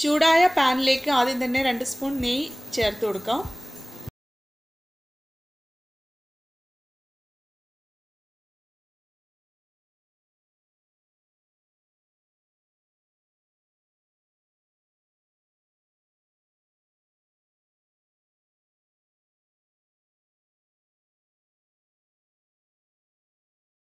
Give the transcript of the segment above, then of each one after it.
ചൂടായ പാനിലേക്ക് ആദ്യം തന്നെ രണ്ട് സ്പൂൺ നെയ്യ് ചേർത്ത് കൊടുക്കാം.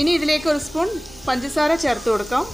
ഇനി ഇതിലേക്ക് ഒരു സ്പൂൺ പഞ്ചസാര ചേർത്ത് കൊടുക്കാം.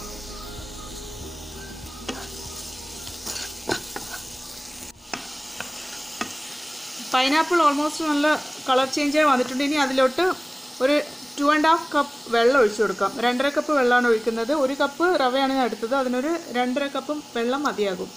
പൈനാപ്പിൾ ഓൾമോസ്റ്റ് നല്ല കളർ ചേഞ്ച് ആയി വന്നിട്ടുണ്ട്. ഇനി അതിലോട്ട് ഒരു ടു ആൻഡ് ഹാഫ് കപ്പ് വെള്ളം ഒഴിച്ചു കൊടുക്കാം. രണ്ടര കപ്പ് വെള്ളമാണ് ഒഴിക്കുന്നത്. ഒരു കപ്പ് റവയാണ് എടുത്തത്. അതിനൊരു രണ്ടര കപ്പും വെള്ളം മതിയാകും.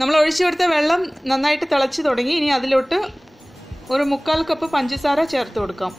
നമ്മൾ ഒഴിച്ചു കൊടുത്ത വെള്ളം നന്നായിട്ട് തിളച്ച് തുടങ്ങി. ഇനി അതിലോട്ട് ഒരു മുക്കാൽ കപ്പ് പഞ്ചസാര ചേർത്ത് കൊടുക്കാം.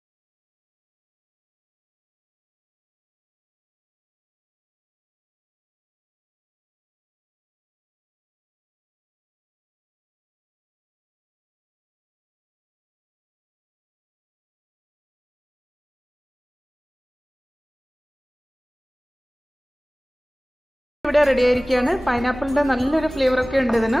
ഇവിടെ റെഡി ആയിരിക്കുകയാണ് പൈനാപ്പിളിന്റെ നല്ലൊരു ഫ്ലേവറൊക്കെ ഉണ്ട് ഇതിന്.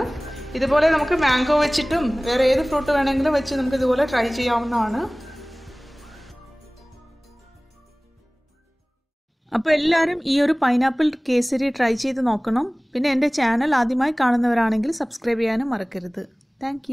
ഇതുപോലെ നമുക്ക് മാംഗോ വെച്ചിട്ടും വേറെ ഏത് ഫ്രൂട്ട് വേണമെങ്കിലും വെച്ച് നമുക്ക് ഇതുപോലെ ട്രൈ ചെയ്യാവുന്നതാണ്. അപ്പോൾ എല്ലാവരും ഈ ഒരു പൈനാപ്പിൾ കേസരി ട്രൈ ചെയ്ത് നോക്കണം. പിന്നെ എന്റെ ചാനൽ ആദ്യമായി കാണുന്നവരാണെങ്കിൽ സബ്സ്ക്രൈബ് ചെയ്യാനും മറക്കരുത്. താങ്ക്